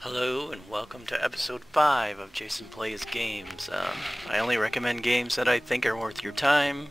Hello and welcome to episode 5 of Jason Plays Games. Um, I only recommend games that I think are worth your time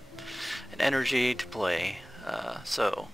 and energy to play. Uh, so,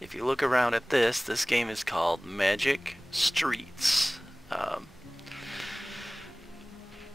if you look around at this, this game is called Magic Streets. Um,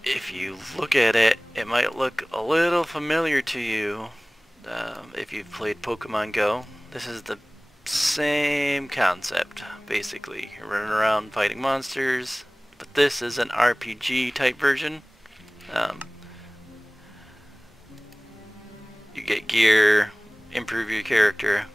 if you look at it, it might look a little familiar to you um, if you've played Pokemon Go. This is the same concept, basically. You're running around fighting monsters, but this is an RPG type version. Um, you get gear, improve your character.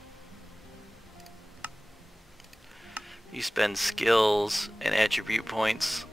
You spend skills and attribute points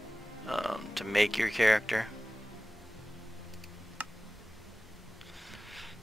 um, to make your character.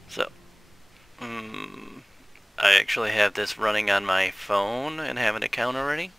So, um, I actually have this running on my phone and have an account already.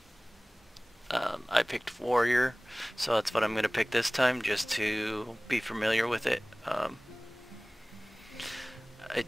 Um, I picked Warrior, so that's what I'm going to pick this time, just to be familiar with it. Um, I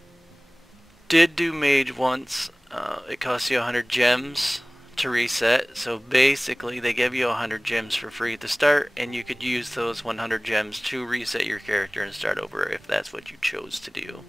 did do Mage once. Uh, it costs you 100 gems to reset, so basically they give you 100 gems for free at the start, and you could use those 100 gems to reset your character and start over if that's what you chose to do.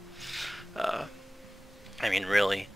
Uh, I mean, really,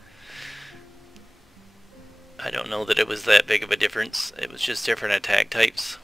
I don't know that it was that big of a difference. It was just different attack types.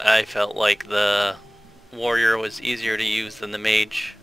I felt like the warrior was easier to use than the mage.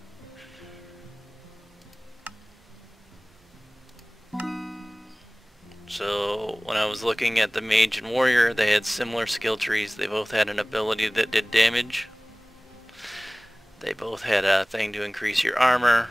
So when I was looking at the mage and warrior, they had similar skill trees. They both had an ability that did damage. They both had a thing to increase your armor.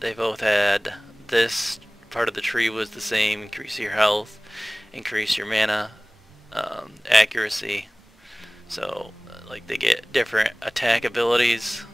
They both had this part of the tree was the same, increase your health, increase your mana, um, accuracy. So, like they get different attack abilities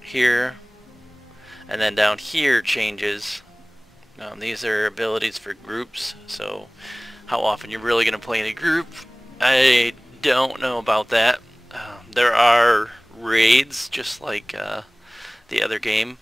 here, and then down here changes. Um, these are abilities for groups, so how often you're really going to play in a group, I don't know about that. Uh, there are raids, just like uh, the other game.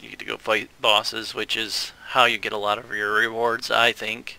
You get to go fight bosses, which is how you get a lot of your rewards, I think.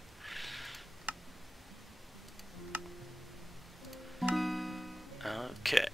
Okay.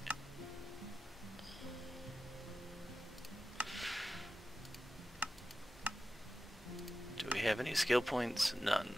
Do we have any skill points? None.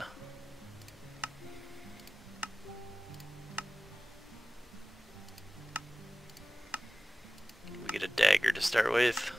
We get a dagger to start with,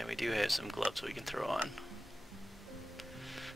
and we do have some gloves we can throw on.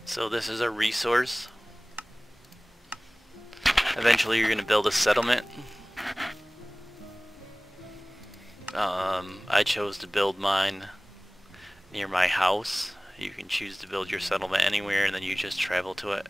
So this is a resource. Eventually you're going to build a settlement. Um, I chose to build mine near my house. You can choose to build your settlement anywhere and then you just travel to it.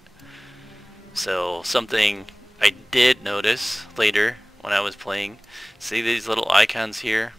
So something I did notice later when I was playing, see these little icons here?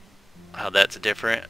How that's different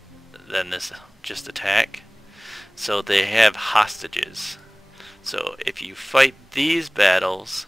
than this just attack? So they have hostages. So if you fight these battles,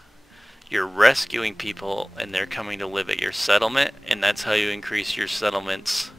you're rescuing people and they're coming to live at your settlement and that's how you increase your settlements.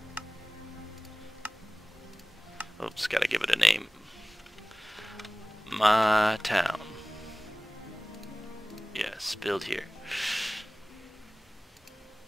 Oops, gotta give it a name. My town. Yes, build here.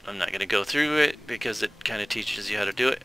I'm not gonna go through it because it kind of teaches you how to do it.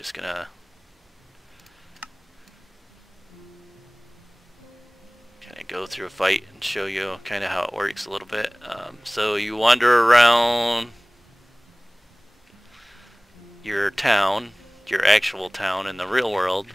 Just gonna kind of go through a fight and show you kind of how it works a little bit. Um, so you wander around your town, your actual town in the real world,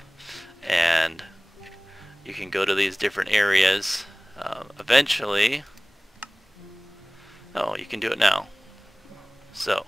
and you can go to these different areas. Uh, eventually, oh, you can do it now. So,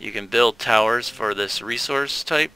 you can build towers for this resource type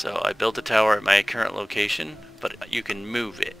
So I built a tower at my current location, but you can move it.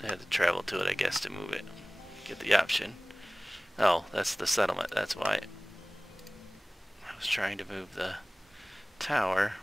I had to travel to it, I guess, to move it. Get the option. Oh, that's the settlement, that's why. I was trying to move the tower.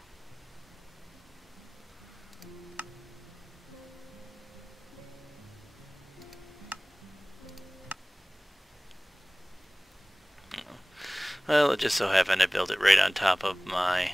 Well, it just so happened I built it right on top of my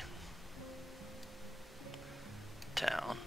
town.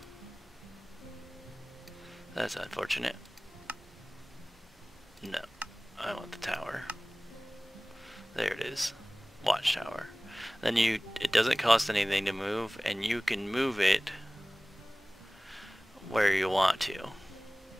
That's unfortunate. No, I want the tower. There it is. Watchtower. Then you, it doesn't cost anything to move, and you can move it where you want to.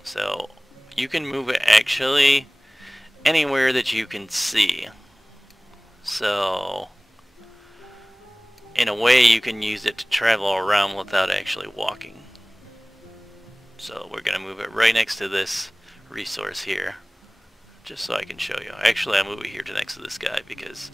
So, you can move it actually anywhere that you can see. So, in a way you can use it to travel around without actually walking. So we're going to move it right next to this resource here just so I can show you. Actually, I'll move it here to next to this guy because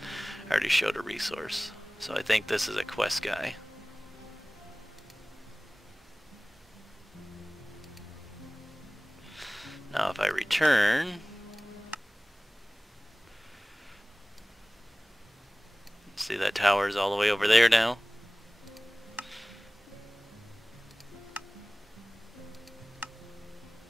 I already showed a resource. So I think this is a quest guy. Now if I return, see that tower is all the way over there now.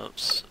Oops.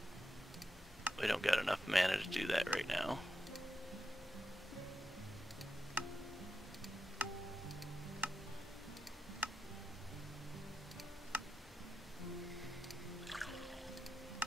We don't got enough mana to do that right now.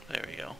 There we go.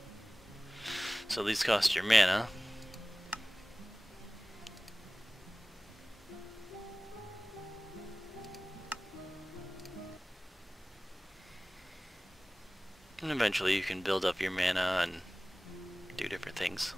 So these cost your mana. And eventually you can build up your mana and do different things.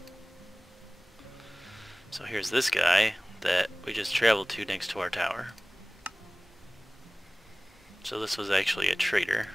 So here's this guy that we just traveled to next to our tower. So this was actually a trader.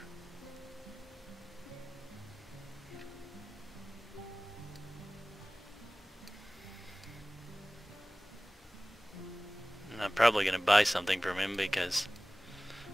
And I'm probably going to buy something from him because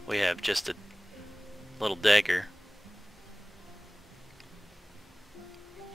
we have just a little dagger.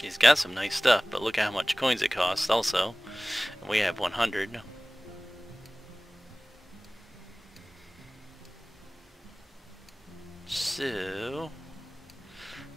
He's got some nice stuff, but look at how much coins it costs also. And we have 100. So,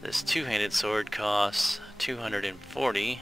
this two-handed sword costs 240.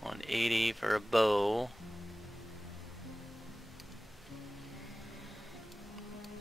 180 for a bow.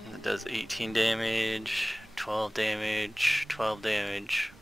And it does 18 damage, 12 damage, 12 damage.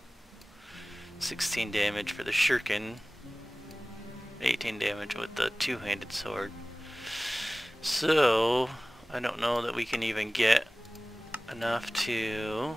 16 damage for the shuriken. 18 damage with the two-handed sword. So, I don't know that we can even get enough to...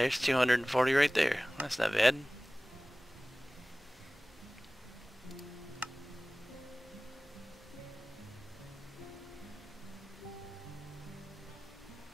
There's 240 right there. That's not bad.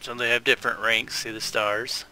So they have different ranks. See the stars.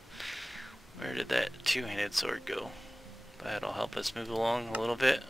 Where did that two-handed sword go? That'll help us move along a little bit.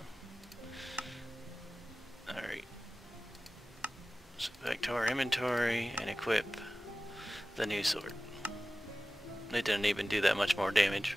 Alright. So back to our inventory and equip the new sword. It didn't even do that much more damage.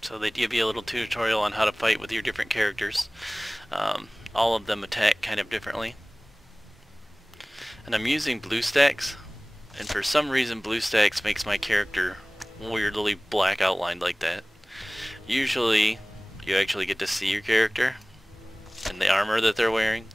So they give you a little tutorial on how to fight with your different characters. Um, all of them attack kind of differently. And I'm using BlueStacks, and for some reason BlueStacks makes my character weirdly black outlined like that. Usually you actually get to see your character and the armor that they're wearing.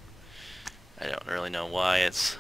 I don't really know why it's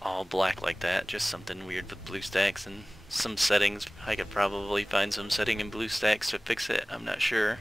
all black like that, just something weird with BlueStacks and some settings. I could probably find some setting in BlueStacks to fix it, I'm not sure.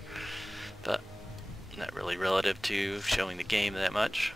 But not really relative to showing the game that much.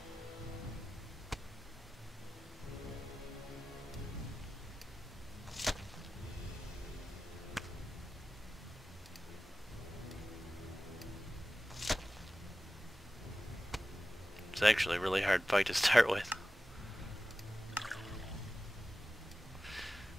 It's actually a really hard fight to start with.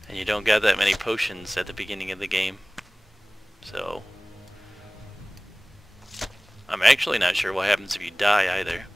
And you don't get that many potions at the beginning of the game. So, I'm actually not sure what happens if you die either.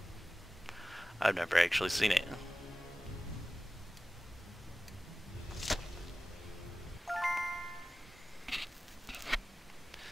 I've never actually seen it.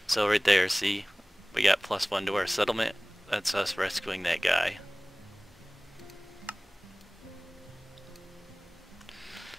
So right there, see, we got plus one to our settlement. That's us rescuing that guy.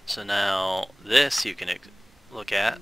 So now this you can look at.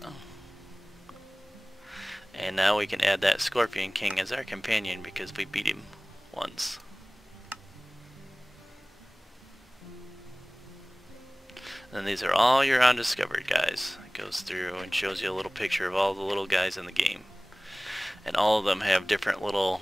And now we can add that Scorpion King as our companion because we beat him once. And these are all your undiscovered guys. It goes through and shows you a little picture of all the little guys in the game. And all of them have different little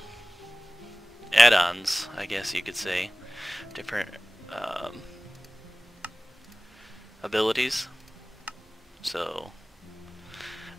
add-ons, I guess you could say. Different um, abilities. So,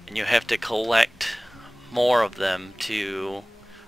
and you have to collect more of them to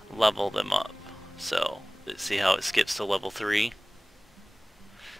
level them up. So, see how it skips to level 3?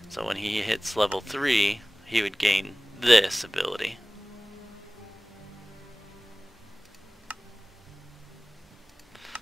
So when he hits level 3, he would gain this ability.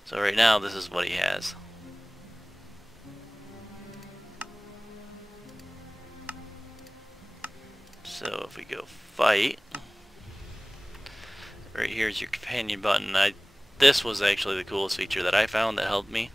So right now, this is what he has. So if we go fight, right here is your companion button. I This was actually the coolest feature that I found that helped me,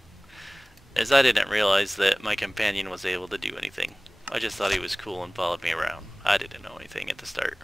as I didn't realize that my companion was able to do anything. I just thought he was cool and followed me around. I didn't know anything at the start.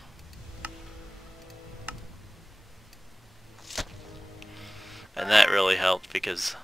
And that really helped because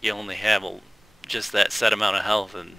you only have a, just that set amount of health and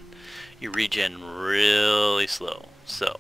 you regen really slow. So,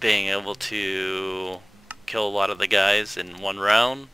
being able to kill a lot of the guys in one round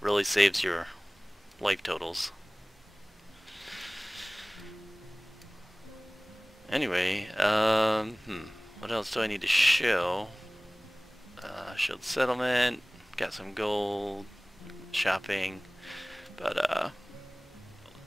really saves your life totals. Anyway, um, hmm, what else do I need to show? Uh, showed settlement, got some gold, shopping, but uh,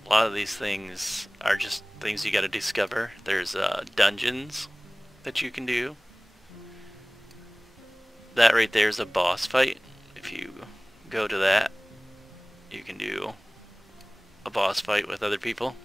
a lot of these things are just things you got to discover. There's uh, dungeons that you can do. That right there is a boss fight. If you go to that, you can do a boss fight with other people.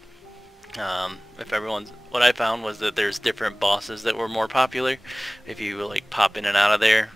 Um, if everyone's, what I found was that there's different bosses that were more popular. If you like pop in and out of there,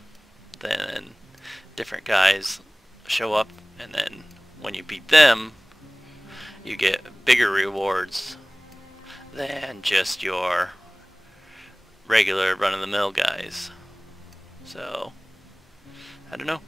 then different guys show up, and then when you beat them, you get bigger rewards than just your regular run-of-the-mill guys. So, I don't know.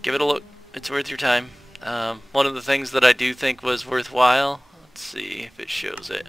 Give it a look. It's worth your time. Um, one of the things that I do think was worthwhile Let's see if it shows it.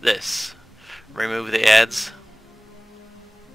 This. Remove the ads.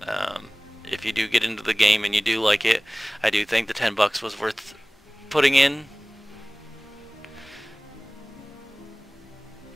Um, if you do get into the game and you do like it, I do think the 10 bucks was worth putting in.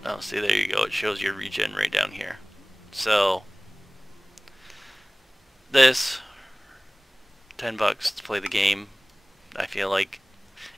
Oh, see, there you go. It shows your regen right down here. So, this, 10 bucks to play the game. I feel like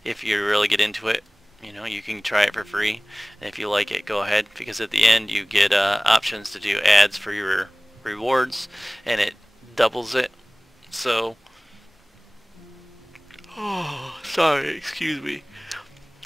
if you really get into it, you know you can try it for free. And if you like it go ahead because at the end you get uh, options to do ads for your rewards and it doubles it. So oh sorry excuse me.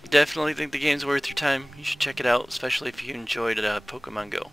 Definitely think the game's worth your time. You should check it out especially if you enjoyed uh, Pokemon Go.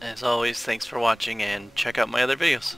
As always thanks for watching and check out my other videos